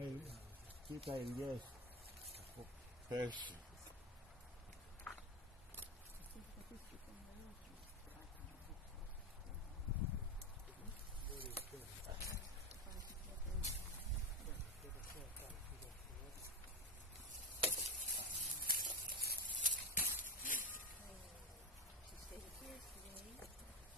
Hey, quita el yes.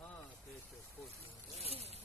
А, ты еще поздно.